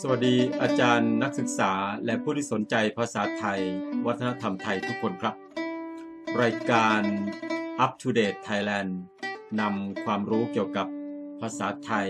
สวัสดีอาจารย์นักศึกษาและผู้ที่สนใจภาษาไทย วัฒนธรรมไทยทุกคนครับ รายการ Up to Date Thailand นำความรู้เกี่ยวกับภาษาไทย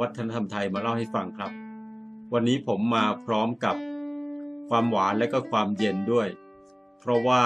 วัฒนธรรมไทยมาเล่าให้ฟังครับ วันนี้ผมมาพร้อมกับความหวานและก็ความเย็นด้วย เพราะว่า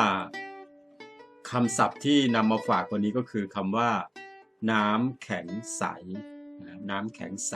คำศัพท์ที่นำมาฝากวันนี้ก็คือคำว่า น้ำแข็งใสนะน้ำแข็งใส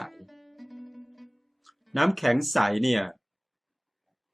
น้ำแข็งใสเนี่ย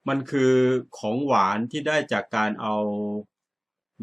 มันคือของหวานที่ได้จากการเอา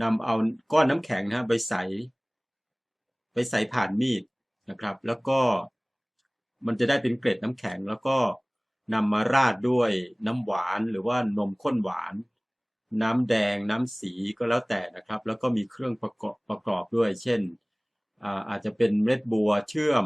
นำเอาก้อนน้ำแข็งนะฮะไปใส ไปใส่ผ่านมีดนะครับ แล้วก็มันจะได้เป็นเกล็ดน้ำแข็ง แล้วก็นำมาราดด้วยน้ำหวานหรือว่านมข้นหวาน น้ำแดงน้ำสีก็แล้วแต่นะครับ แล้วก็มีเครื่องประกอบประกอบด้วย เช่นอาอาจจะเป็นเม็ดบัวเชื่อม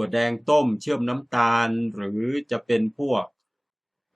ถั่วแดงต้มเชื่อมน้ำตาล หรือจะเป็นพวก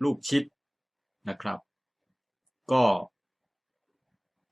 ลูกชิดนะครับ ก็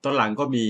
ตอนหลังก็มี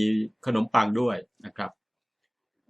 ขนมปังด้วยนะครับ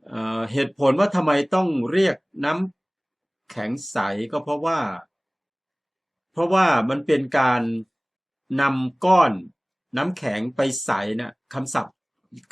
เเหตุผลว่าทำไมต้องเรียกน้ำแข็งใสก็เพราะว่า เพราะว่ามันเป็นการนำก้อนน้ำแข็งไปใสนะคำศัพท์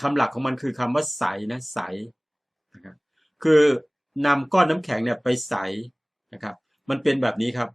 คำหลักของมันคือคำว่าใสนะใสนะครับคือ นำก้อนน้ำแข็งเนี่ยไปใสนะครับ มันเป็นแบบนี้ครับ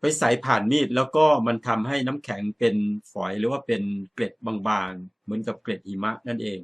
ไปใสผ่านมีดแล้วก็มันทำให้น้ำแข็งเป็นฝอยหรือว่าเป็นเกล็ดบางๆ เหมือนกับเกล็ดหิมะนั่นเอง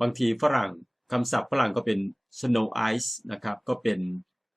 บางทีฝรั่งคำศัพท์ฝรั่งก็เป็น snow ice นะครับ ก็เป็น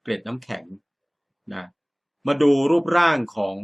เกล็ดน้ำแข็งนะมาดูรูปร่างของ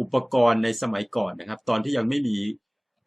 อุปกรณ์ในสมัยก่อนนะครับ ตอนที่ยังไม่มี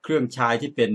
เครื่องใช้ที่เป็น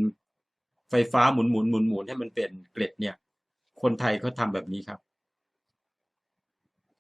ไฟฟ้าหมุนหมุนหมุนหมุนให้มันเป็นเกล็ดเนี่ย คนไทยเขาทำแบบนี้ครับ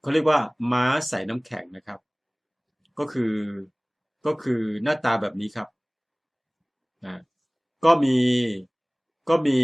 เขาเรียกว่าม้าใส่น้ำแข็งนะครับ ก็คือก็คือหน้าตาแบบนี้ครับนะก็มีก็มี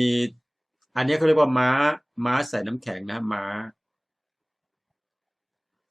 อันนี้เขาเรียกว่าม้าม้าใส่น้ำแข็งนะม้า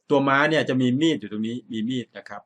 ตัวม้าเนี่ยจะมีมีดอยู่ตรงนี้มีมีดนะครับ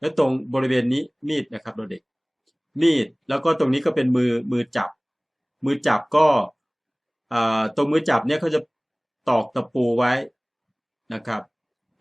แล้วตรงบริเวณนี้มีดนะครับเราเด็ก มีดแล้วก็ตรงนี้ก็เป็นมือมือจับ มือจับก็ ตรงมือจับเนี่ยเขาจะตอกตะปูไว้นะครับ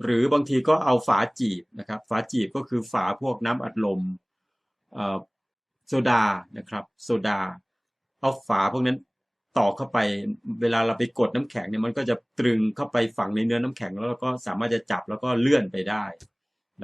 หรือบางทีก็เอาฝาจีบนะครับ ฝาจีบก็คือฝาพวกน้ำอัดลมโซดานะครับ โซดา เอาฝาพวกนั้นตอกเข้าไป เวลาเราไปกดน้ำแข็งเนี่ยมันก็จะตรึงเข้าไปฝังในเนื้อน้ำแข็งแล้วเราก็สามารถจะจับแล้วก็เลื่อนไปได้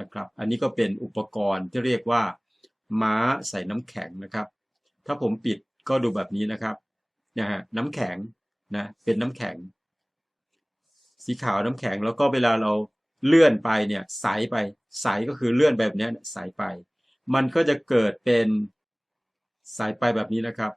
นะครับ อันนี้ก็เป็นอุปกรณ์ที่เรียกว่า ม้าใส่น้ำแข็งนะครับ ถ้าผมปิดก็ดูแบบนี้นะครับ นะฮะน้ำแข็งนะเป็นน้ำแข็ง สีขาวน้ำแข็งแล้วก็เวลาเราเลื่อนไปเนี่ยใสไปใสก็คือเลื่อนแบบนี้ใสไป มันก็จะเกิดเป็นสายไปแบบนี้นะครับ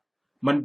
มัน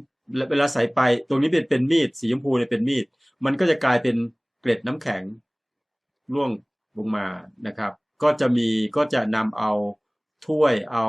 เวลาใสไปตรงนี้เป็นเป็นมีดสีชมพูเนี่ยเป็นมีด มันก็จะกลายเป็นเกล็ดน้ำแข็งร่วงลงมานะครับ ก็จะมีก็จะนำเอาถ้วยเอา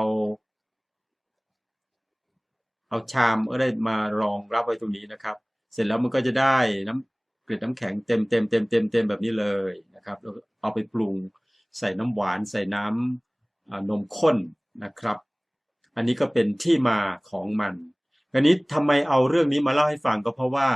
เอาชามก็ได้มารองรับไว้ตรงนี้นะครับ เสร็จแล้วมันก็จะได้น้ำเกล็ดน้ำแข็งเต็มเต็มเต็มเต็มเต็มแบบนี้เลยนะครับเอาไปปรุงใส่น้ำหวานใส่น้ำนมข้นนะครับ อันนี้ก็เป็นที่มาของมันอันนี้ทำไมเอาเรื่องนี้มาเล่าให้ฟังก็เพราะว่า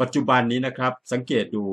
ปัจจุบันนี้นะครับสังเกตดู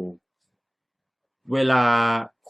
เวลา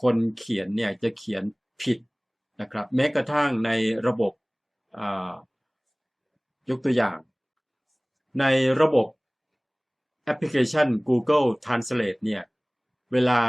คนเขียนเนี่ยจะเขียนผิดนะครับ แม้กระทั่งในระบบ ยกตัวอย่าง ในระบบแอปพลิเคชัน Google Translate เนี่ย เวลา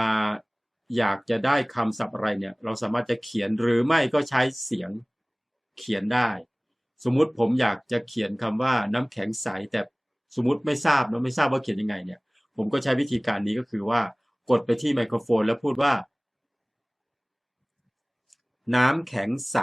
อยากจะได้คำศัพท์อะไรเนี่ย เราสามารถจะเขียนหรือไม่ก็ใช้เสียงเขียนได้ สมมุติผมอยากจะเขียนคำว่าน้ำแข็งใส แต่สมมติไม่ทราบนะไม่ทราบว่าเขียนยังไงเนี่ย ผมก็ใช้วิธีการนี้ก็คือว่ากดไปที่ไมโครโฟนแล้วพูดว่า น้ำแข็งใส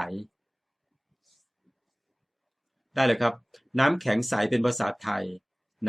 ได้เลยครับ น้ำแข็งใสเป็นภาษาไทย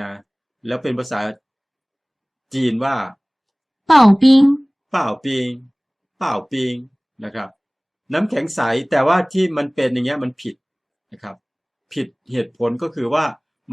นะแล้วเป็นภาษาจีนว่าเป่าปิงเป่าปิงเป่าปิงนะครับ น้ำแข็งใสแต่ว่าที่มันเป็นอย่างเงี้ยมันผิดนะครับ ผิดเหตุผลก็คือว่า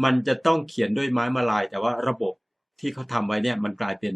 มันจะต้องเขียนด้วยไม้มาลาย แต่ว่าระบบที่เขาทำไว้เนี่ยมันกลายเป็น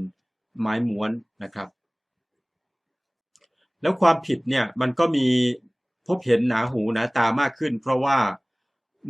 ไม้ม้วนนะครับ แล้วความผิดเนี่ยมันก็มีพบเห็นหนาหูหนาตามากขึ้น เพราะว่า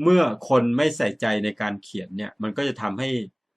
เมื่อคนไม่ใส่ใจในการเขียนเนี่ยมันก็จะทำให้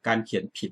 การเขียนผิด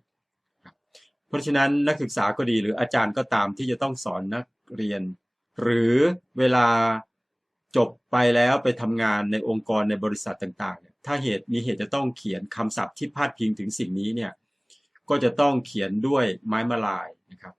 เพราะฉะนั้นนักศึกษาก็ดีหรืออาจารย์ก็ตามที่จะต้องสอนนักเรียน หรือเวลาจบไปแล้วไปทำงานในองค์กรในบริษัทต่างๆ ถ้าเหตุมีเหตุจะต้องเขียนคำศัพท์ที่พาดพิงถึงสิ่งนี้เนี่ยก็จะต้องเขียนด้วยไม้มาลายนะครับ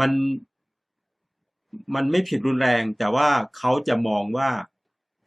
มันมันไม่ผิดรุนแรงแต่ว่าเขาจะมองว่า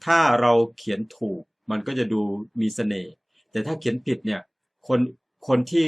ถ้าเราเขียนถูก มันก็จะดูมีเสน่ห์แต่ถ้าเขียนผิดเนี่ยคนคนที่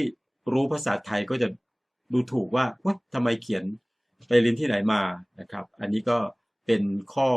รู้ภาษาไทยก็จะดูถูกว่าว่าทำไมเขียนไปเรียนที่ไหนมานะครับ อันนี้ก็เป็นข้อ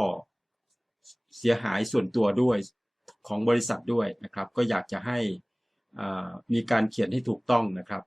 เสียหายส่วนตัวด้วยของบริษัทด้วยนะครับ ก็อยากจะให้มีการเขียนให้ถูกต้องนะครับ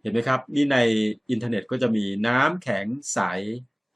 เห็นไหมครับ นี่ในอินเทอร์เน็ตก็จะมีน้ำแข็งใส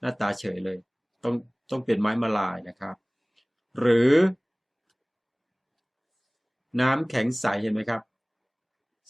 หน้าตาเฉยเลย ต้องต้องเป็นไม้มาลายนะครับ หรือ น้ำแข็งใสเห็นไหมครับ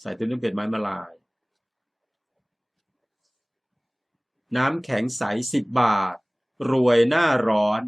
ใส่ตัวนี้เป็นไม้มาลาย น้ำแข็งใสสิบบาท รวยหน้าร้อน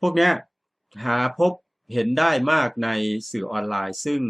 พวกเนี้ยหาพบเห็นได้มากในสื่อออนไลน์ ซึ่ง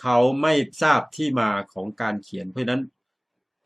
เขาไม่ทราบที่มาของการเขียน เพราะฉะนั้น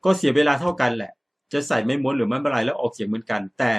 ก็เสียเวลาเท่ากันแหละ จะใส่ไม่ม้วนหรือไม่เป็นไรแล้วออกเสียงเหมือนกัน แต่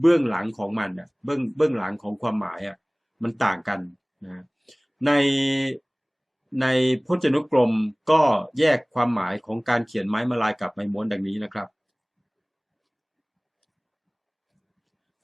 เบื้องหลังของมันอะเบื้องเบื้องหลังของความหมายอะมันต่างกันนะ ในในพจนนุกรมก็แยกความหมายของการเขียนไม้มาลายกับไม้ม้วนดังนี้นะครับ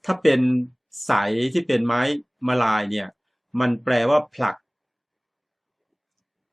ถ้าเป็นใสที่เป็นไม้มาลายเนี่ย มันแปลว่าผลัก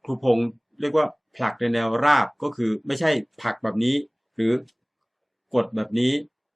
ครูพงศ์เรียกว่าผลักในแนวราบก็คือไม่ใช่ผลักแบบนี้ หรือกดแบบนี้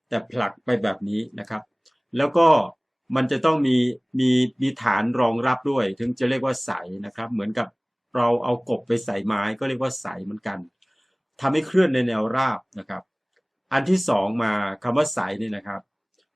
แต่ผลักไปแบบนี้นะครับ แล้วก็ มันจะต้องมีมีมีฐานรองรับด้วย ถึงจะเรียกว่าใสนะครับ เหมือนกับเราเอากบไปใส่ไม้ก็เรียกว่าใสเหมือนกันทำให้เคลื่อนในแนวราบนะครับ อันที่สองมาคำว่าใสเนี่ยนะครับ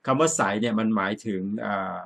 คำว่าใสเนี่ยมันหมายถึงอ่า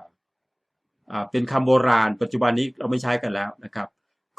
อ่าเป็นคำโบราณ ปัจจุบันนี้เราไม่ใช้กันแล้วนะครับ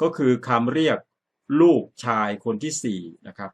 ก็คือคำเรียกลูกชายคนที่สี่นะครับ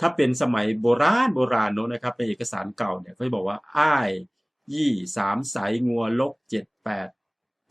ถ้าเป็นสมัยโบราณโบราณเนอะนะครับในเอกสารเก่าเนี่ยเขาจะบอกว่าอ้าย ยี่สามสายงัวลบเจ็ดแปด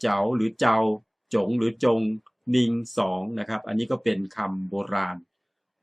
เจ้าหรือเจ้า จงหรือจง นิงสองนะครับ อันนี้ก็เป็นคำโบราณ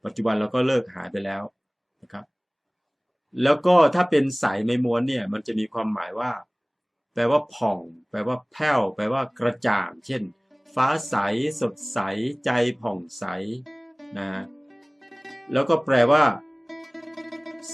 ปัจจุบันเราก็เลิกหายไปแล้วนะครับ แล้วก็ถ้าเป็นสายไม้ม้วนเนี่ย มันจะมีความหมายว่า แปลว่าผ่อง แปลว่าแผ้ว แปลว่ากระจ่าง เช่น ฟ้าใส สดใส ใจผ่องใสนะแล้วก็แปลว่า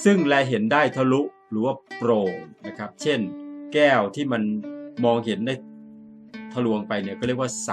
ซึ่งแลเห็นได้ทะลุ หรือว่าโปร่งนะครับ เช่น แก้วที่มันมองเห็นได้ทะลวงไปเนี่ยก็เรียกว่าใส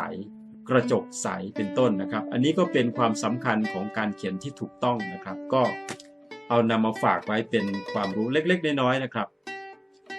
กระจกใสเป็นต้นนะครับ อันนี้ก็เป็นความสำคัญของการเขียนที่ถูกต้องนะครับ ก็เอานำมาฝากไว้เป็นความรู้เล็กๆ น้อยๆนะครับ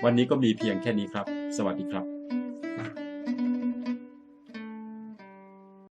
วันนี้ก็มีเพียงแค่นี้ครับ สวัสดีครับ